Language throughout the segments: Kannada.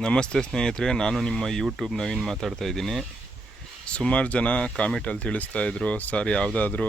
ನಮಸ್ತೆ ಸ್ನೇಹಿತರೆ, ನಾನು ನಿಮ್ಮ ಯೂಟ್ಯೂಬ್ ನವೀನ್ ಮಾತಾಡ್ತಾ ಇದ್ದೀನಿ. ಸುಮಾರು ಜನ ಕಾಮೆಂಟಲ್ಲಿ ತಿಳಿಸ್ತಾ ಇದ್ರು, ಸರ್, ಯಾವುದಾದ್ರೂ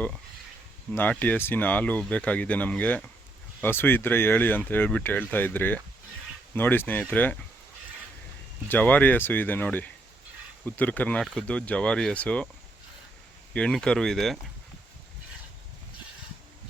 ನಾಟಿ ಹಸಿನ ಹಾಲು ಬೇಕಾಗಿದೆ ನಮಗೆ. ಹಸು ಇದ್ದರೆ ಹೇಳಿ ಅಂತ ಹೇಳ್ಬಿಟ್ಟು ಹೇಳ್ತಾ ಇದ್ರಿ. ನೋಡಿ ಸ್ನೇಹಿತರೆ, ಜವಾರಿ ಹಸು ಇದೆ ನೋಡಿ. ಉತ್ತರ ಕರ್ನಾಟಕದ್ದು ಜವಾರಿ ಹಸು. ಹೆಣ್ಕರು ಕರು ಇದೆ.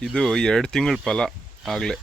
ಇದು ಎರಡು ತಿಂಗಳ ಫಲ ಆಗಲೇ.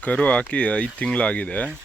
ಕರು ಹಾಕಿ ಐದು ತಿಂಗಳಾಗಿದೆ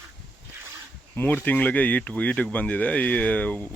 ಮೂರು ತಿಂಗಳಿಗೆ ಈಟ್, ಈಟಿಗೆ ಬಂದಿದೆ. ಈ,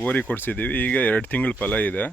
ಓರಿ ಕೊಡಿಸಿದ್ದೀವಿ. ಈಗ ಎರಡು ತಿಂಗಳು ಫಲ ಇದೆ.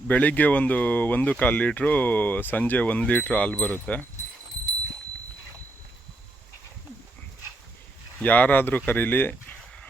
ಬೆಳಿಗ್ಗೆ ಒಂದು ಒಂದು ಕಾಲು ಲೀಟ್ರು, ಸಂಜೆ ಒಂದು ಲೀಟ್ರ್ ಹಾಲು ಬರುತ್ತೆ. ಯಾರಾದರೂ ಕರೀಲಿ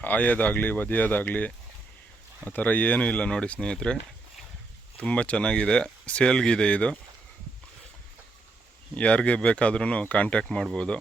ಆಯೋದಾಗಲಿ ಒದೆಯೋದಾಗಲಿ, ಆ ಥರ ಏನೂ ಇಲ್ಲ ನೋಡಿ ಸ್ನೇಹಿತರೆ. ತುಂಬ ಚೆನ್ನಾಗಿದೆ. ಸೇಲ್ಗಿದೆ ಇದು. ಯಾರಿಗೆ ಬೇಕಾದ್ರೂ ಕಾಂಟ್ಯಾಕ್ಟ್ ಮಾಡ್ಬೋದು.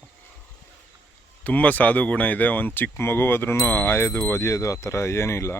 ತುಂಬ ಸಾಧು ಗುಣ ಇದೆ. ಒಂದು ಚಿಕ್ಕ ಮಗು ಹೋದ್ರೂ ಆಯೋದು, ಒದಿಯೋದು ಆ ಥರ ಏನಿಲ್ಲ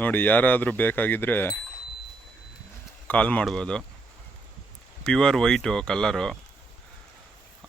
ನೋಡಿ, ಯಾರಾದರೂ ಬೇಕಾಗಿದ್ದರೆ ಕಾಲ್ ಮಾಡ್ಬೋದು. Pure white colour.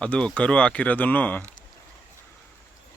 ಅದು ಕರು ಹಾಕಿರೋದನ್ನು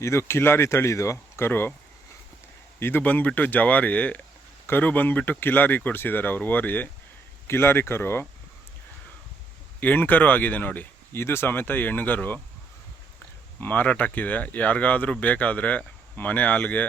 ಇದು ಕಿಲಾರಿ ತಳಿ ಇದು, ಕರು. ಇದು ಬಂದ್ಬಿಟ್ಟು ಜವಾರಿ. ಕರು ಬಂದ್ಬಿಟ್ಟು ಕಿಲಾರಿ ಕೊಡಿಸಿದ್ದಾರೆ ಅವ್ರು ಓರಿ. ಕಿಲಾರಿ ಕರು. ಹೆಣ್ಕರು ಆಗಿದೆ ನೋಡಿ. ಇದು ಸಮೇತ ಹೆಣ್ಗರು ಮಾರಾಟಕ್ಕಿದೆ. ಯಾರಿಗಾದರೂ ಬೇಕಾದರೆ ಮನೆ ಹಾಲಿಗೆ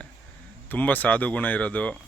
ತುಂಬ ಸಾಧು ಗುಣ ಇರೋದು.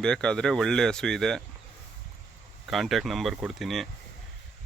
ಬೇಕಾದರೆ ಒಳ್ಳೆ ಹಸು ಇದೆ. ಕಾಂಟ್ಯಾಕ್ಟ್ ನಂಬರ್ ಕೊಡ್ತೀನಿ.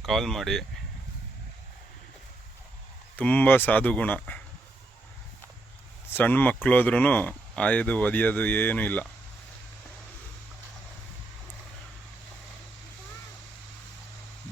ಕಾಲ್ ಮಾಡಿ. ತುಂಬ ಸಾಧು ಗುಣ. ಸಣ್ಣ ಮಕ್ಕಳು ಹೋದ್ರೂ ಆಯೋದು ಒದಿಯೋದು ಏನೂ ಇಲ್ಲ.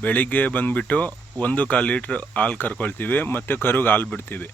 ಬೆಳಿಗ್ಗೆ ಬಂದ್ಬಿಟ್ಟು ಒಂದು ಕಾಲು ಲೀಟ್ರ್ ಹಾಲು ಕರ್ಕೊಳ್ತೀವಿ, ಮತ್ತು ಕರುಗೆ ಹಾಲು ಬಿಡ್ತೀವಿ.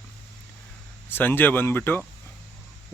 ಸಂಜೆ ಬಂದ್ಬಿಟ್ಟು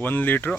ಒಂದು ಲೀಟ್ರು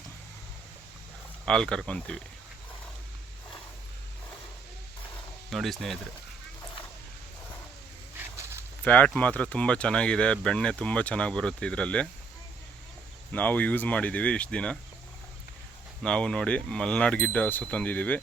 ಹಾಲು ಕರ್ಕೊತೀವಿ. ನೋಡಿ ಸ್ನೇಹಿತರೆ, ಫ್ಯಾಟ್ ಮಾತ್ರ ತುಂಬ ಚೆನ್ನಾಗಿದೆ, ಬೆಣ್ಣೆ ತುಂಬ ಚೆನ್ನಾಗಿ ಬರುತ್ತೆ ಇದರಲ್ಲಿ. ನಾವು ಯೂಸ್ ಮಾಡಿದ್ದೀವಿ ಇಷ್ಟು ದಿನ. ನಾವು ನೋಡಿ ಮಲೆನಾಡು ಗಿಡ್ಡ ಹಸು ತಂದಿದ್ದೀವಿ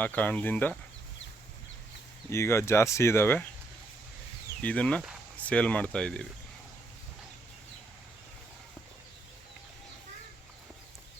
ಆ ಕಾರಣದಿಂದ ಈಗ ಜಾಸ್ತಿ ಇದ್ದಾವೆ ಇದನ್ನು ಸೇಲ್ ಮಾಡ್ತಾ ಇದ್ದೀವಿ.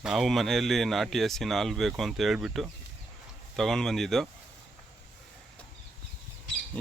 ನಾವು ಮನೆಯಲ್ಲಿ ನಾಟಿ ಹಸಿನ ಹಾಲು ಬೇಕು ಅಂತ ಹೇಳ್ಬಿಟ್ಟು ತಗೊಂಡು ಬಂದಿದ್ದು.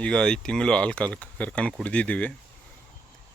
ಈಗ ಐದು ತಿಂಗಳು ಹಾಲು ಕಲ್, ಕರ್ಕೊಂಡು ಕುಡಿದಿದ್ದೀವಿ.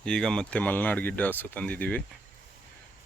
ಈಗ ಮತ್ತೆ ಮಲೆನಾಡು ಗಿಡ್ಡ ಹಸು ತಂದಿದ್ದೀವಿ.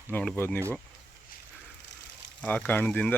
ನೋಡ್ಬೋದು ನೀವು. ಆ ಕಾರಣದಿಂದ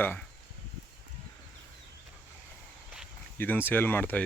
ಇದನ್ನು ಸೇಲ್ ಮಾಡ್ತಾ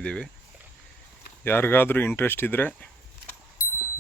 ಯಾರಿಗಾದರೂ ಇಂಟ್ರೆಸ್ಟ್ ಇದ್ದರೆ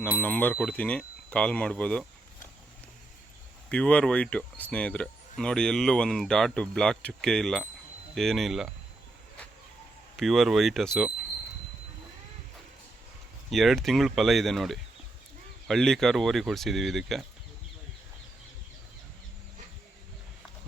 ನಮ್ಮ ನಂಬರ್ ಕೊಡ್ತೀನಿ ಕಾಲ್ ಮಾಡ್ಬೋದು. ಪ್ಯೂವರ್ ವೈಟು ಸ್ನೇಹಿತರೆ, ನೋಡಿ ಎಲ್ಲೂ ಒಂದು ಡಾಟು ಬ್ಲಾಕ್ ಚುಕ್ಕೆ ಇಲ್ಲ, ಏನೂ ಇಲ್ಲ. ಪ್ಯೂರ್ ವೈಟ್ ಹಸು. ಎರಡು ತಿಂಗಳು ಫಲ ಇದೆ ನೋಡಿ. ಹಳ್ಳಿ ಕಾರು ಓರಿ ಕೊಡಿಸಿದ್ದೀವಿ ಇದಕ್ಕೆ.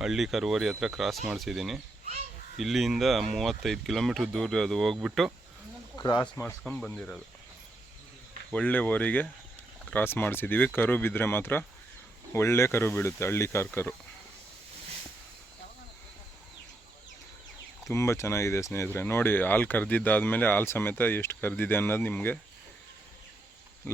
ಹಳ್ಳಿ ಕಾರು ಓರಿ ಹತ್ರ ಕ್ರಾಸ್ ಮಾಡಿಸಿದ್ದೀನಿ ಇಲ್ಲಿಂದ ಮೂವತ್ತೈದು ಕಿಲೋಮೀಟ್ರ್ ದೂರ ಅದು ಹೋಗ್ಬಿಟ್ಟು ಕ್ರಾಸ್ ಮಾಡಿಸ್ಕೊಂಡು ಬಂದಿರೋದು. ಒಳ್ಳೆ ಓರಿಗೆ ಕ್ರಾಸ್ ಮಾಡಿಸಿದ್ದೀವಿ ಕರು ಬಿದ್ದರೆ ಮಾತ್ರ ಒಳ್ಳೆ ಕರು ಬೀಳುತ್ತೆ ಹಳ್ಳಿ ಕಾರ್. ಕರು ತುಂಬ ಚೆನ್ನಾಗಿದೆ ಸ್ನೇಹಿತರೆ. ನೋಡಿ, ಹಾಲು ಕರೆದಿದ್ದಾದಮೇಲೆ ಹಾಲು ಸಮೇತ ಎಷ್ಟು ಕರೆದಿದೆ ಅನ್ನೋದು ನಿಮಗೆ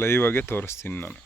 ಲೈವಾಗೆ ತೋರಿಸ್ತೀನಿ ನಾನು.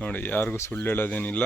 ನೋಡಿ, ಯಾರಿಗೂ ಸುಳ್ಳು ಹೇಳೋದೇನಿಲ್ಲ.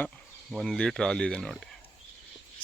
ಒಂದು ಲೀಟ್ರ್ ಹಾಲಿದೆ ನೋಡಿ.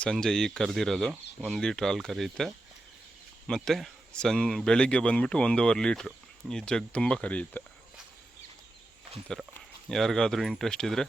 ಸಂಜೆ ಈಗ ಕರೆದಿರೋದು, ಒಂದು ಲೀಟ್ರ್ ಹಾಲು ಕರೆಯುತ್ತೆ. ಮತ್ತು ಸಂ, ಬೆಳಿಗ್ಗೆ ಬಂದುಬಿಟ್ಟು ಒಂದೂವರೆ ಲೀಟ್ರು. ಈ ಜಗ್ ತುಂಬ ಕರೆಯುತ್ತೆ. ಈ ಥರ ಯಾರಿಗಾದರೂ ಇಂಟ್ರೆಸ್ಟ್ ಇದ್ದರೆ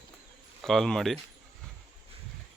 ಕಾಲ್ ಮಾಡಿ.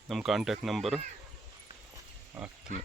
ನಮ್ಮ ಕಾಂಟ್ಯಾಕ್ಟ್ ನಂಬರು ಹಾಕ್ತೀನಿ.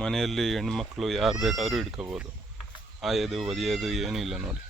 ಮನೆಯಲ್ಲಿ ಹೆಣ್ಮಕ್ಳು ಯಾರು ಬೇಕಾದರೂ ಇಟ್ಕೋಬೋದು ಆಯೋದು ಒದೆಯೋದು, ಏನೂ ಇಲ್ಲ ನೋಡಿ.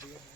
video.